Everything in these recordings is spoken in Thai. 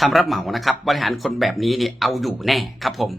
ทำรับเหมานะครับบริหารคนแบบนี้เนี่ยเอาอยู่แน่ครับผม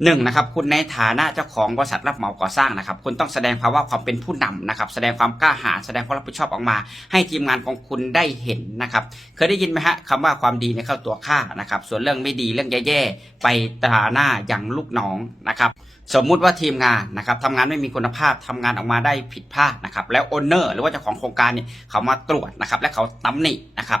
หนึ่งนะครับคุณในฐานะเจ้าของบริษัทรับเหมาก่อสร้างนะครับ คุณต้องแสดงภาวะความเป็นผู้นำนะครับ แสดงความกล้าหาญแสดงความรับผิดชอบออกมา ให้ทีมงานของคุณได้เห็นนะครับ เคยได้ยินไหมฮะคำว่าความดีเนี่ยเข้าตัวข้านะครับ ส่วนเรื่องไม่ดีเรื่องแย่ๆไปตราหน้าอย่างลูกน้องนะครับ สมมุติว่าทีมงานนะครับทำงานไม่มีคุณภาพทำงานออกมาได้ผิดพลาดนะครับแล้วโอนเนอร์หรือว่าเจ้าของโครงการเนี่ยเขามาตรวจนะครับและเขาตำหนินะครับ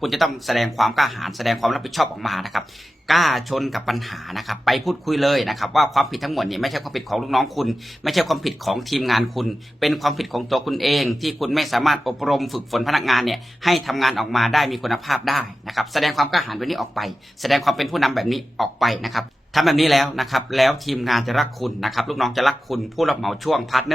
คุณจะต้องแสดงความกล้าหาญแสดงความรับผิดชอบออกมานะครับกล้าชนกับปัญหานะครับไปพูดคุยเลยนะครับว่าความผิดทั้งหมดเนี่ยไม่ใช่ความผิดของลูกน้องคุณ ไม่ใช่ความผิดของทีมงานคุณ เป็นความผิดของตัวคุณเอง ที่คุณไม่สามารถอบรมฝึกฝนพนักงานเนี่ยให้ทำงานออกมาได้มีคุณภาพได้นะครับแสดงความกล้าหาญแบบนี้ออกไป แสดงความเป็นผู้นำแบบนี้ออกไปนะครับ ทำแบบนี้แล้วนะครับ แล้วทีมงานจะรักคุณนะครับ ลูกน้องจะรักคุณผู้รับเหมาช่วงพาร์ทเน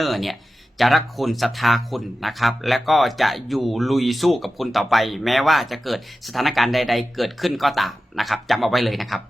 อร์เนี่ยจะรักคุณศรัทธาคุณนะครับ และก็จะอยู่ลุยสู้กับคุณต่อไป แม้ว่าจะเกิดสถานการณ์ใด ๆ เกิดขึ้นก็ตามนะครับจำเอาไว้เลยนะครับ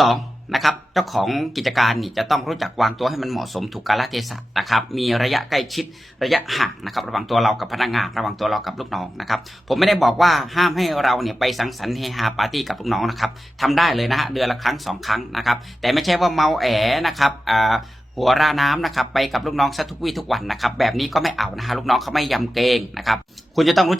สองนะครับเจ้าของกิจการนี่จะต้องรู้จักวางตัวให้มันเหมาะสมถูกกาลเทศะนะครับมีระยะใกล้ชิดระยะห่างนะครับระหว่างตัวเรากับพนักงานระหว่างตัวเรากับลูกน้องนะครับผมไม่ได้บอกว่าห้ามให้เราเนี่ยไปสังสรรค์เฮฮาปาร์ตี้กับลูกน้องนะครับทำได้เลยนะฮะเดือนละครั้งสองครั้งนะครับแต่ไม่ใช่ว่าเมาแอนะครับอ่าหัวราน้ำนะครับไปกับลูกน้องซะทุกวี่ทุกวันนะครับแบบนี้ก็ไม่เอานะฮะลูกน้องเขาไม่ยำเกรงนะครับคุณจะต้องรู้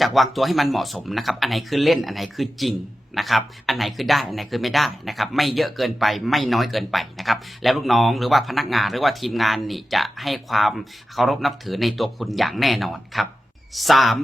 จักวางตัวให้มันเหมาะสมนะครับอันไหนคือเล่นอันไหนคือจริงนะครับ อันไหนคือได้ อันไหนคือไม่ได้นะครับ ไม่เยอะเกินไป ไม่น้อยเกินไปนะครับ แล้วลูกน้องหรือว่าพนักงานหรือว่าทีมงานนี่จะให้ความเคารพนับถือในตัวคุณอย่างแน่นอนครับสาม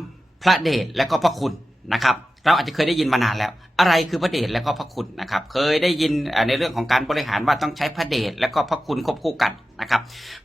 พระเดชและก็พระคุณนะครับเราอาจจะเคยได้ยินมานานแล้ว อะไรคือพระเดชและก็พระคุณนะครับ เคยได้ยินในเรื่องของการบริหารว่าต้องใช้พระเดชและก็พระคุณควบคู่กันนะครับ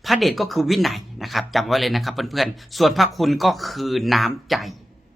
พระเดชก็คือวินัยนะครับจำไว้เลยนะครับเพื่อนๆ ส่วนพระคุณก็คือน้ำใจ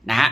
นะฮะ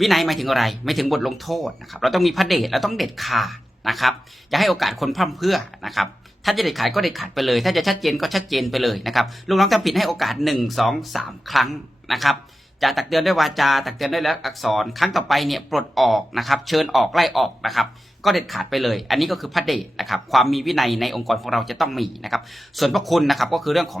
วินัยหมายถึงอะไรไม่ถึงบทลงโทษนะครับ เราต้องมีพระเดชเราต้องเด็ดขาดนะครับจะให้โอกาสคนพร่ำเพื่อนะครับ ถ้าจะเด็ดขาดก็เด็ดขาดไปเลย ถ้าจะชัดเจนก็ชัดเจนไปเลยนะครับลูกน้องทำผิดให้โอกาสหนึ่งสองสามครั้งนะครับจะตักเตือนด้วยวาจา ตักเตือนด้วยแลกอักษร ครั้งต่อไปเนี่ยปลดออกนะครับ เชิญออกไล่ออกนะครับ ก็เด็ดขาดไปเลย อันนี้ก็คือพระเดชนะครับความมีวินัยในองค์กรของเราจะต้องมีนะครับส่วนพระคุณนะครับก็คือเรื่องขอ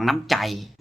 งน้ำใจ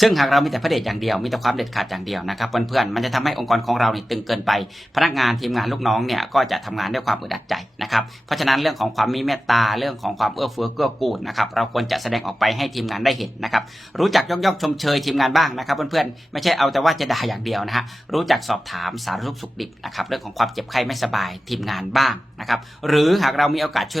ซึ่งหากเรามีแต่พระเดชอย่างเดียวมีแต่ความเด็ดขาดอย่างเดียวนะครับเพื่อนๆมันจะทำให้องค์กรของเราเนี่ยตึงเกินไป พนักงานทีมงานลูกน้องเนี่ยก็จะทำงานด้วยความอึดอัดใจนะครับเพราะฉะนั้นเรื่องของความมีเมตตาเรื่องของความเอื้อเฟื้อเกื้อกูลนะครับเราควรจะแสดงออกไปให้ทีมงานได้เห็นนะครับรู้จักยกย่องชมเชยทีมงานบ้างนะครับเพื่อนๆไม่ใช่เอาแต่ว่าจะด่าอย่างเดียวนะฮะรู้จักสอบถามสารทุกสุขดิบนะครับเรื่องของความเจ็บไข้ไม่สบายทีมงานบ้างนะครับหรือหากเรามีโอกาสช่ว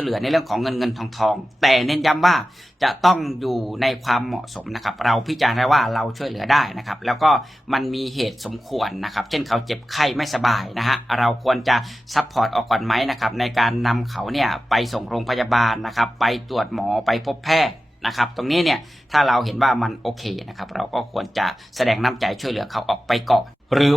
ยเหลือในเรื่องของเงินเงินทองทอง แต่เน้นย้ำว่าจะต้องอยู่ในความเหมาะสมนะครับ เราพิจารณาว่าเราช่วยเหลือได้นะครับ แล้วก็มันมีเหตุสมควรนะครับ เช่นเขาเจ็บไข้ไม่สบายนะฮะเราควรจะซัพพอร์ตออกก่อนไหมนะครับในการนำเขาเนี่ยไปส่งโรงพยาบาลนะครับ ไปตรวจหมอไปพบแพทย์นะครับตรงนี้เนี่ยถ้าเราเห็นว่ามันโอเคนะครับเราก็ควรจะแสดงน้ำใจช่วยเหลือเขาออกไปก่อน หรือ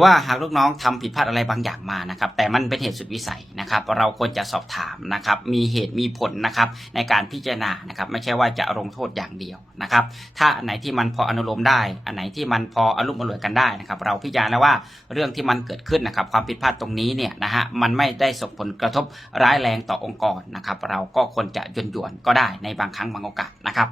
ว่าหากลูกน้องทำผิดพลาดอะไรบางอย่างมานะครับ แต่มันเป็นเหตุสุดวิสัยนะครับ เราควรจะสอบถามนะครับ มีเหตุมีผลนะครับ ในการพิจารณานะครับ ไม่ใช่ว่าจะลงโทษอย่างเดียวนะครับ ถ้าอันไหนที่มันพออนุโลมได้ อันไหนที่มันพออารมณ์อร่วยกันได้นะครับ เราพิจารณาว่าเรื่องที่มันเกิดขึ้นนะครับ ความผิดพลาดตรงนี้เนี่ยนะฮะมันไม่ได้ส่งผลกระทบร้ายแรงต่อองค์กรนะครับ เราก็ควรจะหยวนก็ได้ในบางครั้งบางโอกาสนะครับ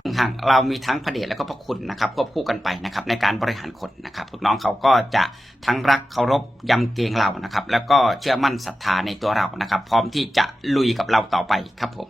หากเรามีทั้งพระเดชและก็พระคุณนะครับควบคู่กันไปนะครับในการบริหารคนนะครับลูกน้องเขาก็จะทั้งรักเคารพยำเกรงเรานะครับ แล้วก็เชื่อมั่นศรัทธาในตัวเรานะครับ พร้อมที่จะลุยกับเราต่อไปครับผม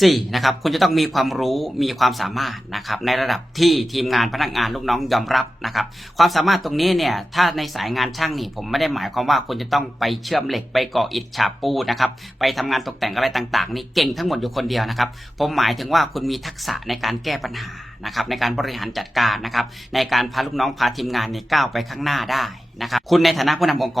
สี่นะครับคุณจะต้องมีความรู้มีความสามารถนะครับในระดับที่ทีมงานพนักงานลูกน้องยอมรับนะครับความสามารถตรงนี้เนี่ยถ้าในสายงานช่างนี่ผมไม่ได้หมายความว่าคุณจะต้องไปเชื่อมเหล็กไปก่ออิฐฉาบปูนนะครับไปทำงานตกแต่งอะไรต่างๆ นี่เก่งทั้งหมดอยู่คนเดียวนะครับผมหมายถึงว่าคุณมีทักษะในการแก้ปัญหานะครับในการบริหารจัดการนะครับในการพาลูกน้องพาทีมงานเนี่ยก้าวไปข้างหน้าได้นะครับคุณในฐานะผู้นำองค์ก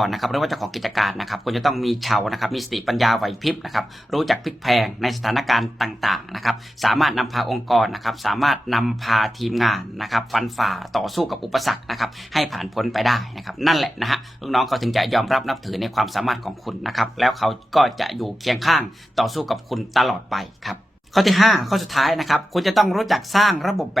รนะครับหรือว่าเจ้าของกิจการนะครับคุณจะต้องมีเชานะครับมีสติปัญญาไหวพริบนะครับรู้จักพลิกแพลงในสถานการณ์ต่างๆนะครับสามารถนำพาองค์กรนะครับสามารถนำพาทีมงานนะครับฟันฝ่าต่อสู้กับอุปสรรคนะครับให้ผ่านพ้นไปได้นะครับนั่นแหละนะฮะลูกน้องเขาถึงจะยอมรับนับถือในความสามารถของคุณนะครับแล้วเขาก็จะอยู่เคียงข้างต่อสู้กับคุณตลอดไปครับ ข้อที่ 5 ข้อสุดท้ายนะครับ คุณจะต้องรู้จักสร้างระบบแบ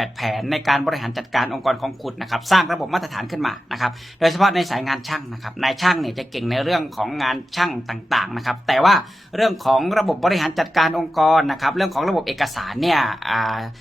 บแผนในการบริหารจัดการองค์กรของคุณนะครับ สร้างระบบมาตรฐานขึ้นมานะครับ โดยเฉพาะในสายงานช่างนะครับ นายช่างเนี่ยจะเก่งในเรื่องของงานช่างต่างๆนะครับ แต่ว่าเรื่องของระบบบริหารจัดการองค์กรนะครับ เรื่องของระบบเอกสารเนี่ย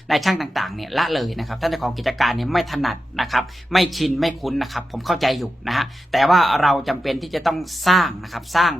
นายช่างต่างๆเนี่ยละเลยนะครับ ท่านเจ้าของกิจการเนี่ยไม่ถนัดนะครับ ไม่ชินไม่คุ้นนะครับ ผมเข้าใจอยู่นะฮะ แต่ว่าเราจำเป็นที่จะต้องสร้างนะครับ สร้าง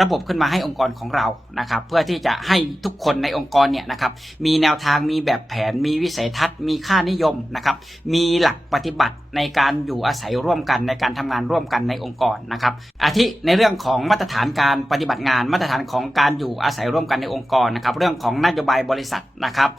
ระบบขึ้นมาให้องค์กรของเรานะครับ เพื่อที่จะให้ทุกคนในองค์กรเนี่ยนะครับ มีแนวทางมีแบบแผนมีวิสัยทัศน์ มีค่านิยมนะครับ มีหลักปฏิบัติในการอยู่อาศัยร่วมกันในการทำงานร่วมกันในองค์กรนะครับ อาทิในเรื่องของมาตรฐานการปฏิบัติงาน มาตรฐานของการอยู่อาศัยร่วมกันในองค์กรนะครับ เรื่องของนโยบายบริษัทนะครับ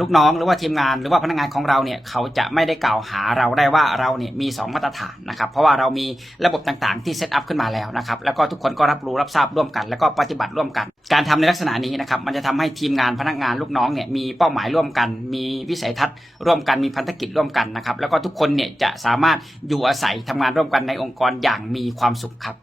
ลูกน้องหรือว่าทีมงานหรือว่าพนักงานของเราเนี่ยเขาจะไม่ได้กล่าวหาเราได้ว่าเราเนี่ยมี 2 มาตรฐานนะครับ เพราะว่าเรามีระบบต่างๆ ที่เซตอัพขึ้นมาแล้วนะครับแล้วก็ทุกคนก็รับรู้รับทราบร่วมกัน แล้วก็ปฏิบัติร่วมกัน การทำในลักษณะนี้นะครับมันจะทำให้ทีมงานพนักงานลูกน้องเนี่ยมีเป้าหมายร่วมกัน มีวิสัยทัศน์ร่วมกันมีพันธกิจร่วมกันนะครับแล้วก็ทุกคนเนี่ยจะสามารถอยู่อาศัยทำงานร่วมกันในองค์กรอย่างมีความสุขครับ